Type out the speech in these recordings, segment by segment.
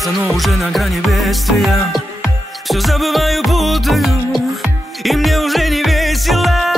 Сорвался, но уже на грани бедствия. Все забываю, путаю И мне уже не весело.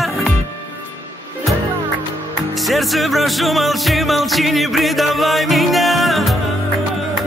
Сердце, прошу, молчи, молчи, не предавай меня.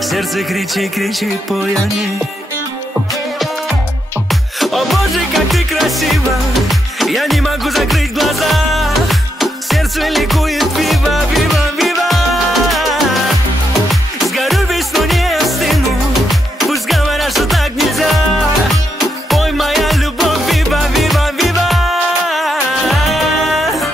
Сердце кричи, кричи, пой о ней.